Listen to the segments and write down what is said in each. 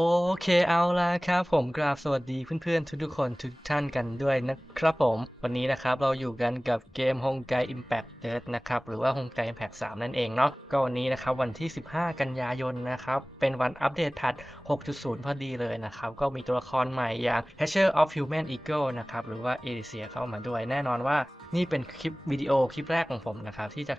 โอเคเอาละครับผมกราบสวัสดีเพื่อนๆ ทุกๆคนทุกท่านกันด้วยนะครับผม วันนี้นะครับเราอยู่กันกับเกม Honkai Impact Third นะครับหรือว่า Honkai Impact 3 นั่นเองเนาะก็วันนี้นะครับวันที่ 15 กันยายนนะครับเป็นวันอัปเดตแพท6.0 พอดีเลยนะครับก็มีตัวละครใหม่อย่าง Hatcher of Human Eagle นะครับหรือว่า e l i s i a เข้ามาด้วยแน่นอนว่านี่เป็นคลิปวิดีโอคลิปแรกของผมนะครับที่จะ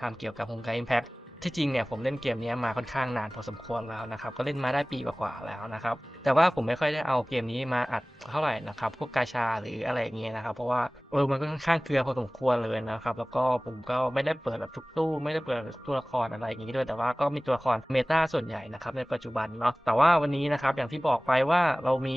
ทำเกี่ยวกับ Honkai Impact ที่จริงเนี่ยผมเล่นเกมนี้มาค่อนข้างนานพอสมควรแล้วนะครับ ก็เล่นมาได้ปีกว่าๆแล้วนะครับ แต่ว่าผมไม่ค่อยได้เอาเกมนี้มาอัดเท่าไหร่นะครับ พวกกาชาหรืออะไรอย่างเงี้ยนะครับ เพราะว่าเออมันก็ค่อนข้างเกลือพอสมควรเลยนะครับ แล้วก็ผมก็ไม่ได้เปิดแบบทุกตู้ไม่ได้เปิดตัวละครอะไรอย่างงี้ด้วย แต่ว่าก็มีตัวละครเมตาส่วนใหญ่นะครับในปัจจุบันเนาะ แต่ว่าวันนี้นะครับอย่างที่บอกไปว่าเรามี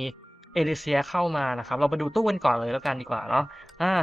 เอลิเซียเข้ามานะครับ เราไปดูตู้กันก่อนเลยแล้วกันดีกว่าเนาะ อ่า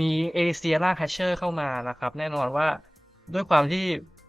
มีเอลิเซียล่าแฮชเชอร์เข้ามานะครับ แน่นอนว่าด้วยความที่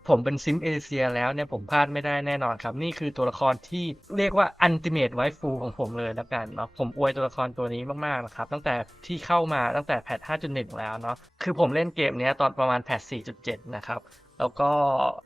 ผมเป็นซิมเอเชียแล้วเนี่ยผมพลาดไม่ได้แน่นอนครับ นี่คือตัวละครที่เรียกว่าอันติเมตไวฟูของผมเลยแล้วกันเนาะผมอวยตัวละครตัวนี้มากๆนะครับ ตั้งแต่ที่เข้ามาตั้งแต่แพท5.1 แล้วเนาะคือผมเล่นเกมนี้ตอนประมาณแพท4.7 นะครับ แล้วก็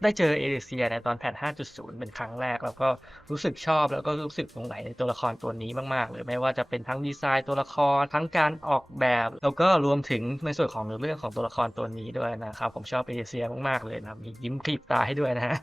ได้เจอเอเชียในตอนแพท 5.0 เป็นครั้งแรก แล้วก็รู้สึกชอบแล้วก็รู้สึกหลงไหลในตัวละครตัวนี้มากๆเลยไม่ว่าจะเป็นทั้งดีไซน์ตัวละครทั้งการออกแบบ แล้วก็รวมถึงในส่วนของเรื่องของตัวละครตัวนี้ด้วยนะครับ ผมชอบเอเชียมากๆเลยนะมียิ้มคลิปตาให้ด้วยนะฮะ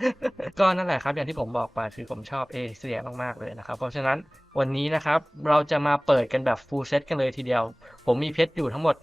ก็นั่นแหละครับอย่างที่ผมบอกไปคือผมชอบเอเชียมากๆเลยนะครับเพราะฉะนั้นวันนี้นะครับเราจะมาเปิดกันแบบ full set กันเลยทีเดียว ผมมีเพชรอยู่ทั้งหมด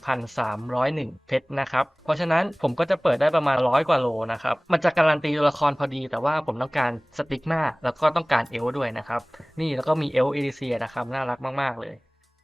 31,301 เพชรนะครับ เพราะฉะนั้นผมก็จะเปิดได้ประมาณร้อยกว่าโลนะครับ มันจะการันตีตัวละครพอดี แต่ว่าผมต้องการสติ๊กมาแล้วก็ต้องการเอลด้วยนะครับ นี่แล้วก็มีเอลเอลิเซียนะครับ น่ารักมาก ๆ เลย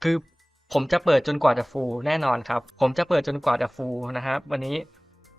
คือผมจะเปิดจนกว่าจะฟูลแน่นอนครับ ผมจะเปิดจนกว่าจะฟูลนะครับวันนี้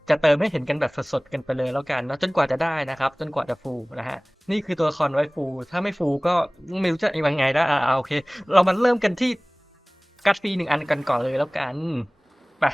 จะเติมให้เห็นกันแบบสดๆกันไปเลยแล้วกันเนาะจนกว่าจะได้นะครับ จนกว่าจะฟูนะฮะนี่คือตัวละครไว้ฟู ถ้าไม่ฟูก็ไม่รู้จะยังไงได้อ่าโอเค เรามาเริ่มกันที่กัดฟรีหนึ่งอันกันก่อนเลยแล้วกันไป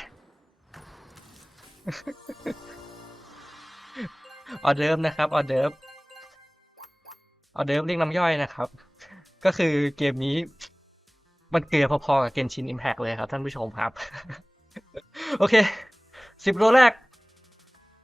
ออเดิร์ฟนะครับออเดิร์ฟออเดิร์ฟเรียกน้ำย่อยนะครับ ก็คือเกมนี้ มันเกลือพอๆกับเกนชินอิมแพกเลยครับท่านผู้ชมครับ โอเคสิบโลแรก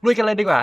ลุยกันเลยดีกว่า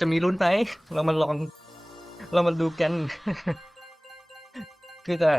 จะมีลุ้นไหม เรามาลอง เรามาดูกัน คือแต่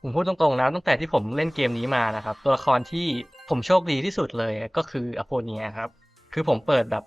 ผมพูดตรงๆนะตั้งแต่ที่ผมเล่นเกมนี้มานะครับ ตัวละครที่ผมโชคดีที่สุดเลยก็คืออโพเนียครับ คือผมเปิดแบบ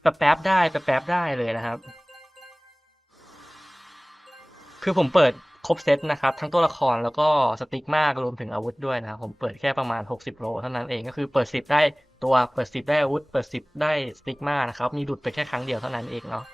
แป๊บๆได้แป๊บๆได้เลยนะครับ คือผมเปิด ครบเซตนะครับ ทั้งตัวละครแล้วก็สติ๊กมากรวมถึงอาวุธด้วยนะครับผมเปิดแค่ประมาณ 60 โลเท่านั้นเองก็คือเปิด 10 ได้ตัวเปิด 10 ได้อาวุธ เปิด 10 ได้สติ๊กมานะครับ มีดุดไปแค่ครั้งเดียวเท่านั้นเองเนาะ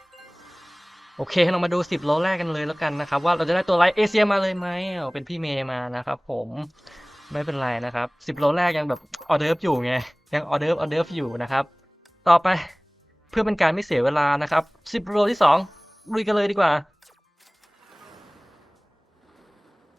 โอเคเรามาดู 10 โลแรกกันเลยแล้วกันนะครับ ว่าเราจะได้ตัวไลท์เอเชียมาเลยไหมเอาเป็นพี่เมย์มานะครับผมไม่เป็นไรนะครับ 10 โลแรกยังแบบออเดิร์ฟอยู่ไงยังออเดิร์ฟออเดิร์ฟอยู่นะครับ ต่อไปเพื่อเป็นการไม่เสียเวลานะครับ 10 โลที่2ลุยกันเลยดีกว่า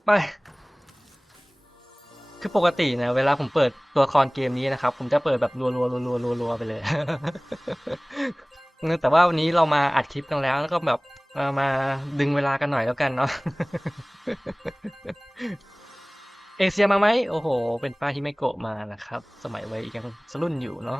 ไป คือปกตินี่ยเวลาผมเปิดตัวละครเกมนี้นะครับ ผมจะเปิดแบบรัวๆรัวๆรัวๆไปเลย แต่ว่าวันนี้เรามาอัดคลิปกันแล้ว แล้วก็แบบมาดึงเวลากันหน่อยแล้วกันเนาะ เอเชียมาไหม โอ้โห เป็นป้าฮิเมโกะมานะครับ สมัยวัยยังสรุ่นอยู่เนาะ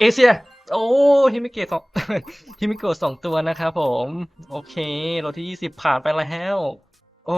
เอเชีย โอ้ฮิเมเกะสองฮิเมโกะสองตัวนะครับผม โอเคโลที่ยี่สิบผ่านไปแล้ว โอ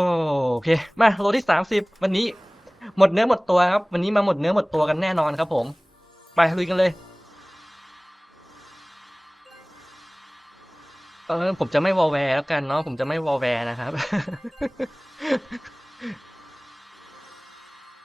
เค มาโลที่สามสิบวันนี้ หมดเนื้อหมดตัวครับ วันนี้มาหมดเนื้อหมดตัวกันแน่นอนครับผม ไปลุยกันเลยเออผมจะไม่วอลแวร์แล้วกันเนาะผมจะไม่วอลแวร์นะครับ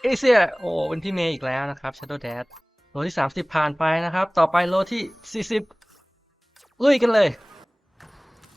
เอเชียโอ้เป็นพี่เมย์อีกแล้วนะครับ Shadow Dad โลที่30ผ่านไปนะครับ ต่อไปโลที่40ลุยกันเลย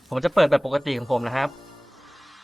ผมจะเปิดแบบปกติของผมนะครับ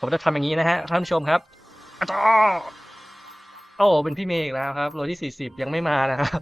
ผมจะทำอย่างนี้นะฮะท่านผู้ชมครับอะจ้าโอ้เป็นพี่เมย์อีกแล้วครับโลที่40ยังไม่มานะครับ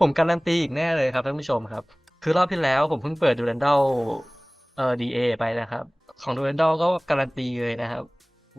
ผมการันตีอีกแน่เลยครับท่านผู้ชมครับ คือรอบที่แล้วผมเพิ่งเปิดดูรันด a ลเอ่อดีเอไปนะครับ ของดูรันด a ลก็การันตีเลยนะครับ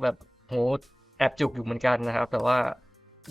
แบบโหแอบจุกอยู่เหมือนกันนะครับ แต่ว่า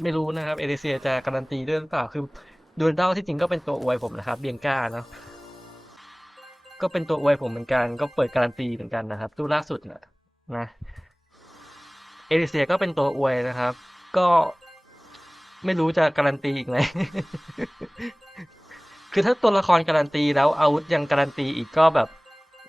ไม่รู้นะครับเอเดเซียจะการันตีด้วยหรือเปล่าคือดูรันด a ลที่จริงก็เป็นตัวอวยผมนะครับเบียงก้าเนาะ ก็เป็นตัวอวยผมเหมือนกัน ก็เปิดการันตีเหมือนกันนะครับตู้ล่าสุดนะนะเอเดเซียก็เป็นตัวอวยนะครับ ก็ไม่รู้จะการันตีอีกไหมคือถ้าตัวละครการันตีแล้วอาวุธยังการันตีอีกก็แบบ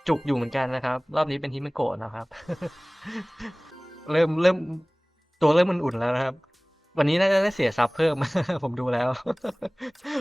จุกอยู่เหมือนกันนะครับ รอบนี้เป็นฮิมโกะนะครับ เริ่มเริ่มตัวเริ่มมันอุ่นแล้วนะครับ วันนี้น่าจะได้เสียซับเพิ่ม ผมดูแล้ว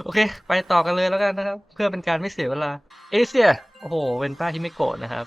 โอเค ไปต่อกันเลยแล้วกันนะครับ เพื่อเป็นการไม่เสียเวลา เอเชีย โอ้โห เวนต้าฮิเมโกะนะครับ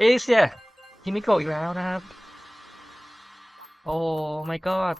เอเชียฮิเมโกะอีกแล้วนะครับ โอ้ my god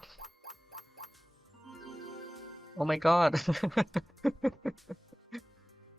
โอ้ my god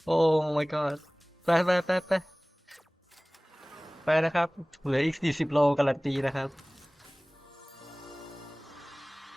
โอ้ my god ไปไปไปไปไปนะครับ เหลืออีก40โลการันตีนะครับ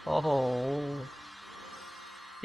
โอ้โห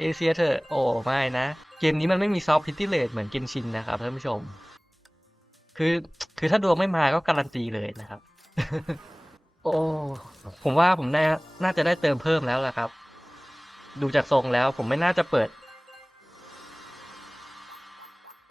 เอเชียเถอะ โอ้ไม่นะ เกมนี้มันไม่มีซอฟต์พิติเลตเหมือนเกนชินนะครับท่านผู้ชม คือคือถ้าดวงไม่มาก็การันตีเลยนะครับ โอ้ ผมว่าผมน่าน่าจะได้เติมเพิ่มแล้วล่ะครับ ดูจากทรงแล้วผมไม่น่าจะเปิด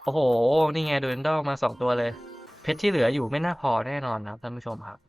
โอ้โห นี่ไงโดนดอลมาสองตัวเลย เพชรที่เหลืออยู่ไม่น่าพอแน่นอนนะครับท่านผู้ชมครับ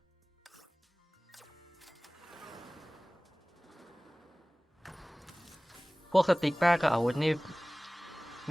วกสติ๊กบ้ากับอาวุธนี่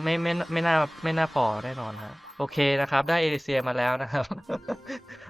ไม่ไม่ไม่น่าไม่น่าพอแน่นอนฮะโอเคนะครับ ได้เอเชียมาแล้วนะครับ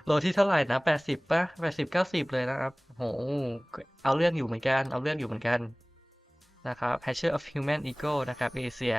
โลที่เท่าไหร่นะแปดสิบป่ะแปดสิบเก้าสิบเลยนะครับโหเอาเรื่องอยู่เหมือนกัน เอาเรื่องอยู่เหมือนกันนะครับ Hatcher of Human Eagle นะครับเอเชีย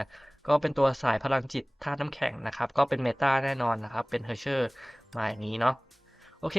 ก็เป็นตัวสายพลังจิตธาตุน้ำแข็งนะครับ ก็เป็นเมตาแน่นอนนะครับ เป็น Hatcher มาอย่างนี้เนาะโอเค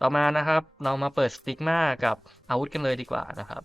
ต่อมานะครับ เรามาเปิดสติ๊กมากับอาวุธกันเลยดีกว่านะครับ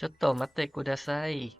ちょっと待ってください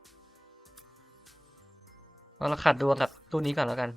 เอาเราขัดดวงกับตู้นี้ก่อนแล้วกัน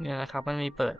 เนี่ยนะครับ มันมีเปิด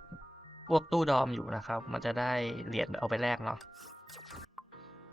พวกตู้ดอมอยู่นะครับ มันจะได้เหรียญเอาไปแลกเนาะ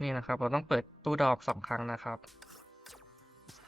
นี่นะครับ เราต้องเปิดตู้ดอกสองครั้งนะครับ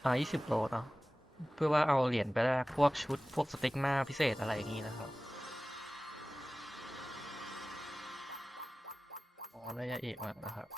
อ่ายี่สิบโลเนาะเพื่อว่าเอาเหรียญไปแลกพวกชุดพวกสติ๊กมาพิเศษอะไรอย่างนี้นะครับอ๋อได้ยาเอกมานะครับ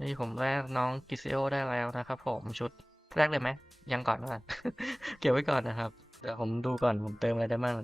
นี่ผมแลกน้องกิซิโอได้แล้วนะครับ ผมชุดแรกเลยไหมยังก่อนก่อนเก็บไว้ก่อนนะครับ เดี๋ยวผมดูก่อนผมเติมอะไรได้บ้าง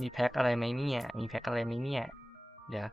มีแพ็กอะไรไหมเนี่ย มีแพ็กอะไรไหมเนี่ย เดี๋ยว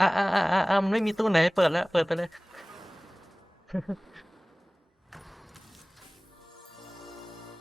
อะอะอะอะมันไม่มีตู้ไหนเปิดแล้ว เปิดไปเลย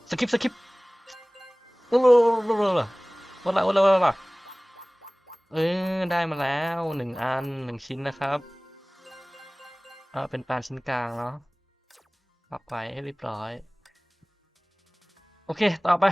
สกิปสกิปโอ้โหวันละวันละวันละเออ ได้มาแล้วหนึ่งอันหนึ่งชิ้นนะครับอ่าเป็นปานชิ้นกลางเนาะปรับไปให้เรียบร้อย โอเค ต่อไป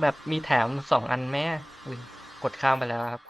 แบบมีแถมสองอันแม่อุ้ยกดข้ามไปแล้วครับ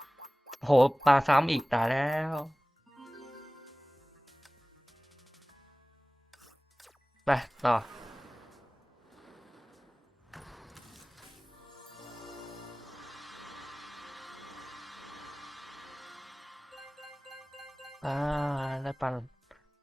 โหปลาซ้ำอีกตาแล้ว ไป ต่อ อ่าได้ปัน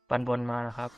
ปันบนมานะครับ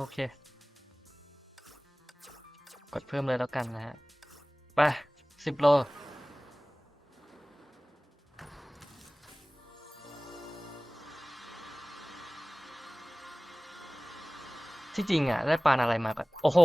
โอเค กดเพิ่มเลยแล้วกันนะฮะ ไปสิบโล ที่จริงอะ ได้ปานอะไรมาก่อน โอ้โห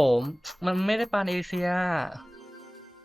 มันไม่ได้ปานเอเชีย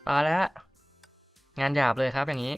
ตายแล้ว งานหยาบเลยครับอย่างนี้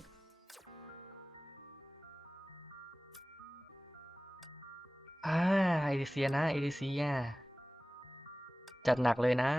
อ่าเอเชียนะเอเชีย จัดหนักเลยนะ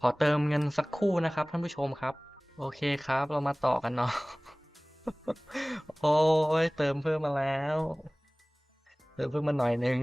ขอเติมเงินสักคู่นะครับ ท่านผู้ชมครับ โอเคครับ เรามาต่อกันเนาะโอ้ยเติมเพิ่มมาแล้ว เติมเพิ่มมาหน่อยหนึ่ง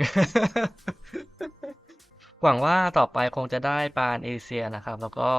หวังว่าต่อไปคงจะได้ปานเอเชียนะครับ แล้วก็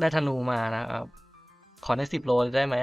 ได้ธนูมานะครับ ขอในสิบโลได้ไหม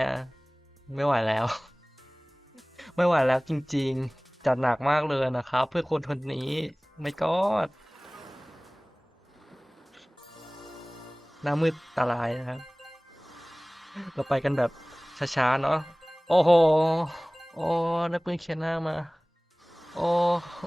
ไม่ไหวแล้ว ไม่ไหวแล้วจริง ๆ จัดหนักมากเลยนะครับ เพื่อคนคนนี้ไม่กอดหน้ามืดตาลายนะครับ เราไปกันแบบช้าๆเนาะโอ้โหโอ้ได้ปืนเคียนหน้ามา โอ้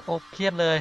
โอ้เครียดเลย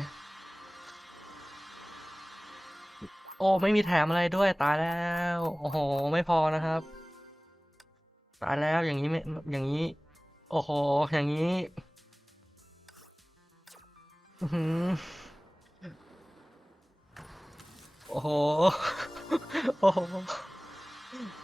โอ้ไม่มีแถมอะไรด้วยตายแล้ว โอ้โหไม่พอนะครับ ตายแล้วอย่างนี้ไม่อย่างนี้ โอ้โหอย่างนี้ โอ้โห โอ้โห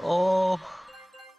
โอ้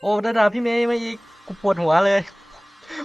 โอ้ดาดาพี่เมย์มาอีก กูปวดหัวเลย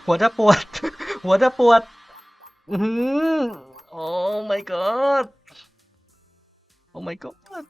หัวจะปวด หัวจะปวด อือหือโอ้ my god โอ้ my god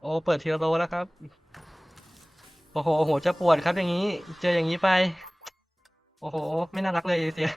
โอ้ เปิดทีละโลแล้วครับ โอ้โห หัวจะปวดครับอย่างนี้ เจออย่างนี้ไป โอ้โห ไม่น่ารักเลยเอเชีย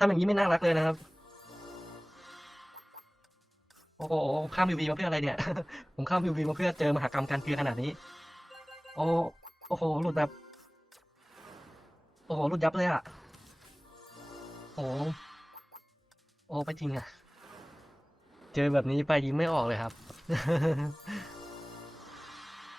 ทำอย่างนี้ไม่น่ารักเลยนะครับ โอ้โหข้ามยูวีมาเพื่ออะไรเนี่ย ผมข้ามยูวีมาเพื่อเจอมหากรรมการเกลือขนาดนี้ โอ้โอ้โหหลุดแบบ โอ้โหหลุดยับเลยอะโอ้โอ้ไปจริงอะ เจอแบบนี้ไปยิ้มไม่ออกเลยครับ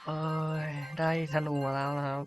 เอ้ยได้ธนูมาแล้วนะครับ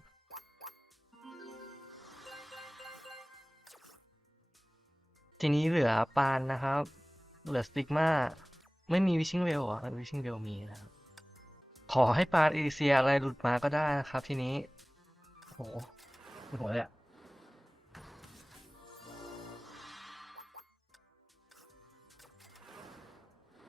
ทีนี้เหลือปานนะครับ เหลือสติกมาไม่มีวิชิงเวลอะวิชิงเวลมีนะครับ ขอให้ปานเอเชียอะไรหลุดมาก็ได้นะครับ ทีนี้โอ้โหปวดหัวเลยอะ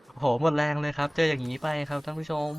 โอ้โหหมดแรงเลยครับ เจออย่างนี้ไปครับท่านผู้ชม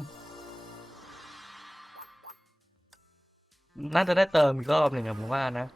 น่าจะได้เติมอีกรอบหนึ่งอะผมว่านะ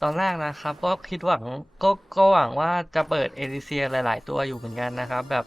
ตอนแรกนะครับ ก็คิดหวังก็ก็หวังว่าจะเปิดเอลิเซียหลาย ๆ ตัวอยู่เหมือนกันนะครับ แบบ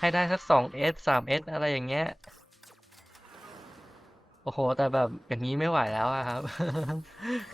ให้ได้สักสองเอสสามเอสอะไรอย่างเงี้ย โอ้โห แต่แบบอย่างนี้ไม่ไหวแล้วอะครับ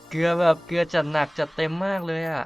เกลือแบบเกลือจัดหนักจัดเต็มมากเลยอะ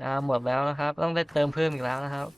อ่าหมดแล้วนะครับ ต้องได้เติมเพิ่มอีกแล้วนะครับ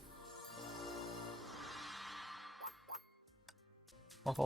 โอ้โห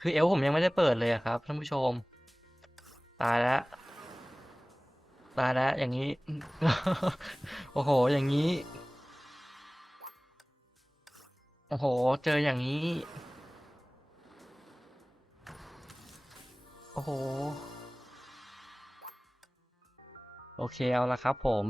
คือเอลผมยังไม่ได้เปิดเลยครับท่านผู้ชม ตายแล้วตายแล้วอย่างนี้ โอ้โห อย่างนี้ โอ้โห เจออย่างนี้ โอ้โห โอเคเอาละครับผม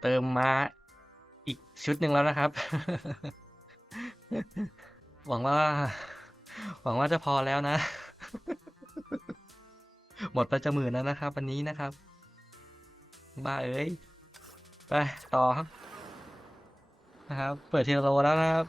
เติมมาอีกชุดหนึ่งแล้วนะครับ หวังว่า หวังว่าจะพอแล้วนะ หมดไปจะหมื่นแล้วนะครับ วันนี้นะครับ บ้าเอ้ย ไปต่อครับ นะครับ เปิดเทโลแล้วนะครับ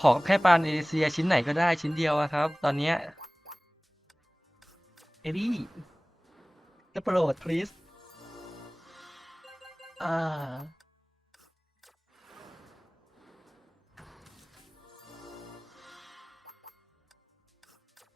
ขอแค่ปานเอเชียชิ้นไหนก็ได้ชิ้นเดียวอะครับ ตอนเนี้ยเอรี่จะโปรด please อ่า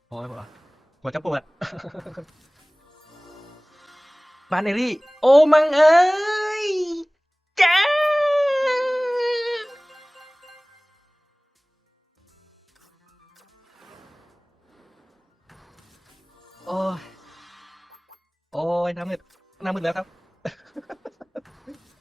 โอ้ยหัว หัวจะปวดบานเอรี่ โอ้มังเอ้ยจ้าโอ้ยโอ้ยน้ำมืดน้ำมืดแล้วครับ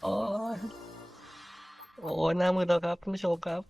โอ้ยโอ้ยน้ามืดแล้วครับท่านผู้ชมครับ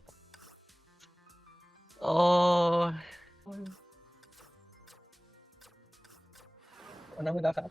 โอ้ย โอ้ยหน้ามืดแล้วครับ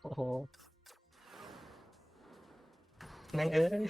โอ้โหแม่งเอ้ย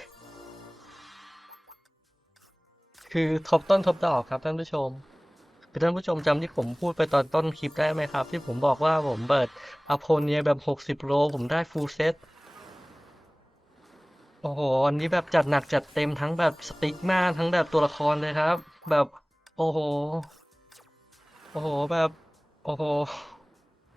คือทบต้นทบดอกครับท่านผู้ชมคือท่านผู้ชมจำที่ผมพูดไปตอนต้นคลิปได้ไหมครับ ที่ผมบอกว่าผมเปิดอโพเนียแบบหกสิบโล ผมได้ฟูลเซตโอ้โหอันนี้แบบจัดหนักจัดเต็มทั้งแบบสติ๊กมาทั้งแบบตัวละครเลยครับ แบบ โอ้โห อ้โห แบบ โอ้โห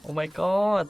โอ้ my god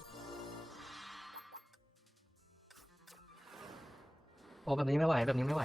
โอ้แบบนี้ไม่ไหว แบบนี้ไม่ไหว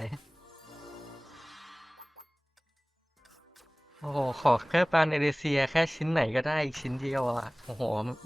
โอ้โห ขอแค่ปานเอเดเซีย แค่ชิ้นไหนก็ได้อีกชิ้นเดียวอะ โอ้โห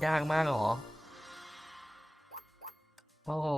ยากมากหรอ โอ้โห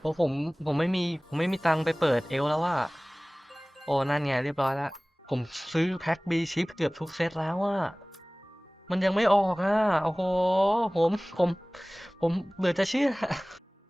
โอ้ผม ผมไม่มี ผมไม่มีตังไปเปิดเอลแล้วว่า โอ้ นั่นไงเรียบร้อยแล้ว ผมซื้อแพ็คบีชิปเกือบทุกเซตแล้วอะมันยังไม่ออกอะโอ้โห ผมผม ผมเบื่อจะเชื่อ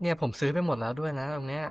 เนี่ยผมซื้อไปหมดแล้วด้วยนะตรงเนี้ย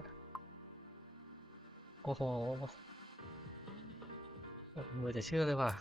โอ้โหเบื่อจะเชื่อเลยว่ะ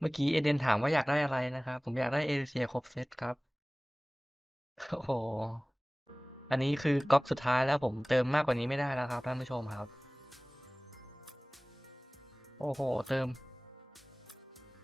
เมื่อกี้เอเดนถามว่าอยากได้อะไรนะครับ ผมอยากได้เอเซียครบเซตครับ โอ้โห อันนี้คือก๊อกสุดท้ายแล้วผมเติมมากกว่านี้ไม่ได้แล้วครับท่านผู้ชมครับ โอ้โห เติม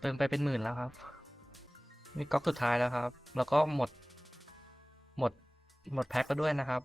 เติมไปเป็นหมื่นแล้วครับ นี่ก๊อกสุดท้ายแล้วครับ แล้วก็หมด หมด หมดแพ็คแล้วด้วยนะครับ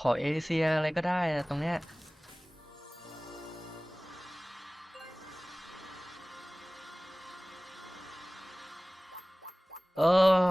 ขอเอเชียอะไรก็ได้ตรงเนี้ย เอ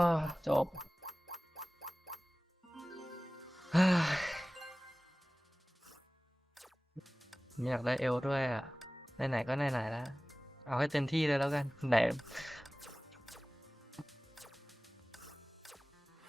อ จบเฮ้ยอยากได้เอลด้วยอะ ไหนๆก็ไหนๆแล้ว เอาให้เต็มที่เลยแล้วกัน ไหน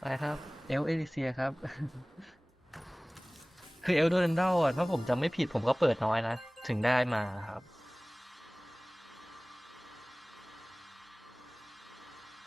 ไปครับ เอลเอลิเซียครับ คือเอลโดเรนเดลอะ ถ้าผมจำไม่ผิดผมก็เปิดน้อยนะ ถึงได้มาครับ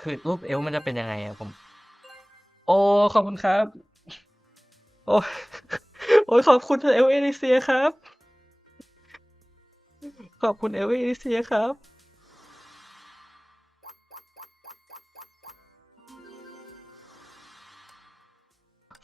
คือรูปเอลมันจะเป็นยังไงอะผม โอ้ ขอบคุณครับ โอ้โอ้ยขอบคุณเอลเอลิเซียครับ ขอบคุณเอลเอลิเซียครับ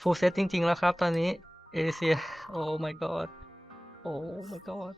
ฟูลเซตจริง ๆ แล้วครับตอนนี้เอลิเซีย โอ้ my god โอ้ my god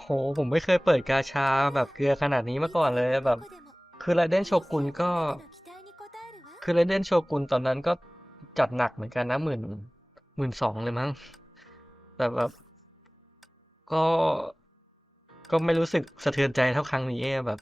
โห ผมไม่เคยเปิดกาชาแบบเกลือขนาดนี้มาก่อนเลยแบบ คือไรเดนโชกุนก็ คือไรเดนโชกุนตอนนั้นก็จัดหนักเหมือนกันนะหมื่นหมื่นสองเลยมั้ง แต่แบบ ก็ ก็ไม่รู้สึกสะเทือนใจเท่าครั้งนี้แบบ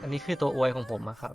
อันนี้คือตัวอวยของผมอะครับ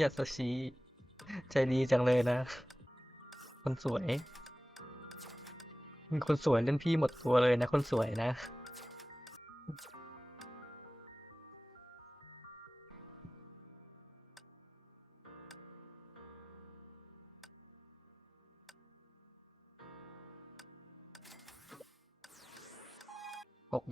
อยากจะชีใจดีจังเลยนะ คนสวย คนสวยเล่นพี่หมดตัวเลยนะ คนสวยนะ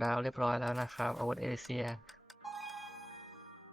ดาวเรียบร้อยแล้วนะครับอาวุธเอเชีย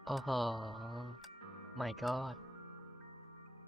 โอ้โห my god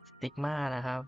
สติกมานะครับ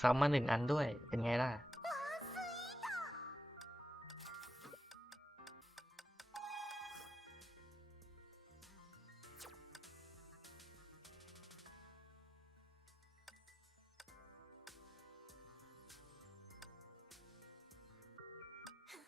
ซ้ำมาหนึ่งอันด้วยเป็นไงล่ะ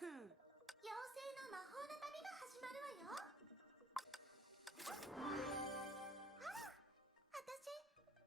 妖精の魔法の旅が始まるわよあら私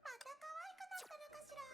また可愛くなったのかしら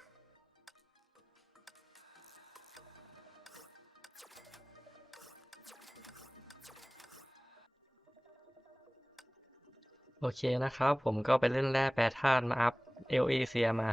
โอเคนะครับ ผมก็ไปเล่นแร่แปรธาตุมาอัพเอลเอเซียมา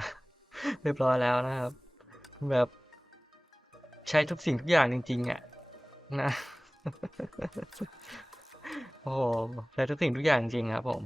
เรียบร้อยแล้วนะครับ แบบใช้ทุกสิ่งทุกอย่างจริงๆอ่ะ นะโอ้โหใช้ทุกสิ่งทุกอย่างจริงครับผม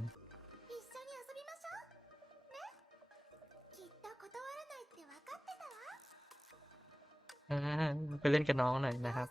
ไปเล่นกับน้องหน่อยนะครับ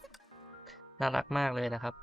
น่ารักมากเลยนะครับ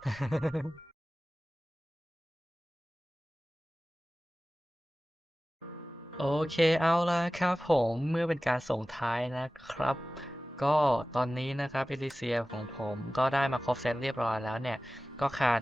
โอเคเอาละครับผมเมื่อเป็นการส่งท้ายนะครับ ก็ตอนนี้นะครับเอลิเซียของผมก็ได้มาครบเซตเรียบร้อยแล้วเนี่ย ก็ขาด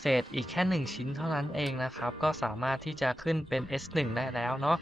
เศษอีกแค่ 1 ชิ้นเท่านั้นเองนะครับ ก็สามารถที่จะขึ้นเป็น S1 ได้แล้วเนาะ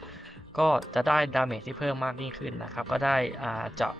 ก็จะได้ดาเมจที่เพิ่มมากยิ่งขึ้นนะครับ ก็ได้เจาะ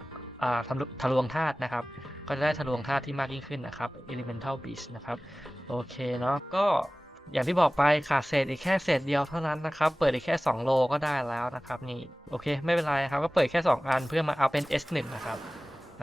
ทะลุทะลวงธาตุนะครับ ก็จะได้ทะลวงธาตุที่มากยิ่งขึ้นนะครับ Elemental Beast นะครับ โอเคเนาะก็ อย่างที่บอกไปขาดเศษอีกแค่เศษเดียวเท่านั้นนะครับ เปิดอีกแค่ 2 โลก็ได้แล้วนะครับนี่โอเค ไม่เป็นไรครับก็เปิดแค่ 2 อันเพื่อมาเอาเป็น S1 นะครับ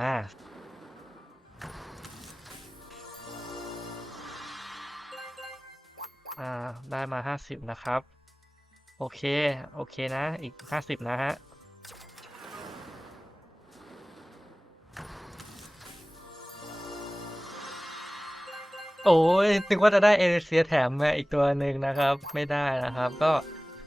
อ่าอ่าได้มา 50 นะครับ โอเค โอเคนะ อีก 50 นะฮะ โอ้ยนึกว่าจะได้เอเซียแถมมาอีกตัวหนึ่งนะครับ ไม่ได้นะครับ ก็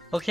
โอเค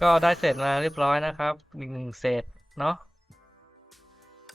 ก็ได้เสร็จมาเรียบร้อยนะครับหนึ่งเศษเนาะ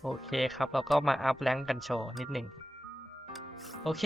โอเคครับ เราก็มาอัพแรงกันโชว์นิดหนึ่งโอเค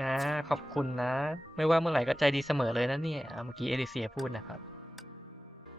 อ่าขอบคุณนะ ไม่ว่าเมื่อไหร่ก็ใจดีเสมอเลยนะเนี่ย เมื่อกี้เอลิเซียพูดนะครับ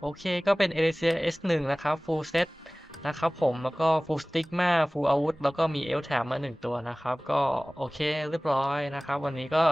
โอเคก็เป็นเอลิเซีย S1 นะครับ full set นะครับผมแล้วก็ full stigma full อาวุธแล้วก็มีเอลแถมมาหนึ่งตัวนะครับ ก็โอเคเรียบร้อยนะครับ วันนี้ก็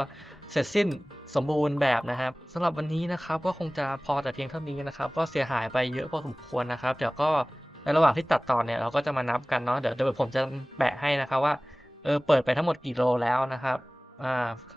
เสร็จสิ้นสมบูรณ์แบบนะครับสำหรับวันนี้นะครับก็คงจะพอแต่เพียงเท่านี้นะครับ ก็เสียหายไปเยอะพอสมควรนะครับเดี๋ยวก็ในระหว่างที่ตัดต่อเนี่ยเราก็จะมานับกันเนาะเดี๋ยวเดี๋ยวผมจะแปะให้นะครับว่าเออเปิดไปทั้งหมดกี่โลแล้วนะครับ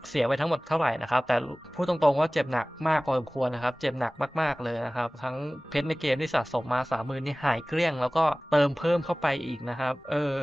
เสียไปทั้งหมดเท่าไหร่นะครับ แต่พูดตรงๆว่าเจ็บหนักมากพอสมควรนะครับ เจ็บหนักมากๆเลยนะครับ ทั้งเพชรในเกมที่สะสมมาสามหมื่นนี่หายเกลี้ยง แล้วก็เติมเพิ่มเข้าไปอีกนะครับ เออ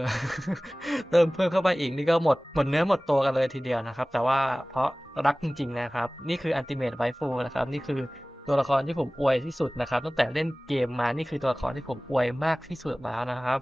เติมเพิ่มเข้าไปอีกนี่ก็หมดหมดเนื้อหมดตัวกันเลยทีเดียวนะครับ แต่ว่าเพราะรักจริง ๆ นะครับ นี่คืออันติเม e ไวฟูนะครับ นี่คือตัวละครที่ผมอวยที่สุดนะครับ ตั้งแต่เล่นเกมมานี่คือตัวละครที่ผมอวยมากที่สุดแล้วนะครับ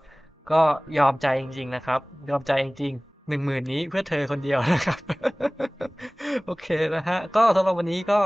ก็ยอมใจจริง ๆ นะครับ ยอมใจจริงๆ หนึ่งหมื่นนี้เพื่อเธอคนเดียวนะครับ โอเคนะฮะ ก็สำหรับวันนี้ก็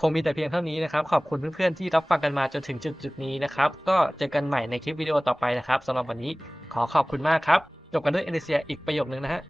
คงมีแต่เพียงเท่านี้นะครับ ขอบคุณเพื่อนๆที่รับฟังกันมาจนถึงจุดจุดนี้นะครับ ก็เจอกันใหม่ในคลิปวิดีโอต่อไปนะครับสำหรับวันนี้ขอขอบคุณมากครับ จบกันด้วยเอเนเซียอีกประโยคนึงนะฮะ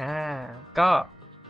อ่าก็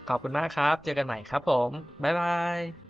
ขอบคุณมากครับ เจอกันใหม่ครับผม บ๊ายบาย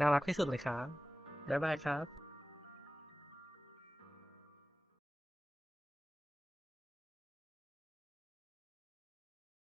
น่ารักที่สุดเลยครับ บ๊ายบายครับ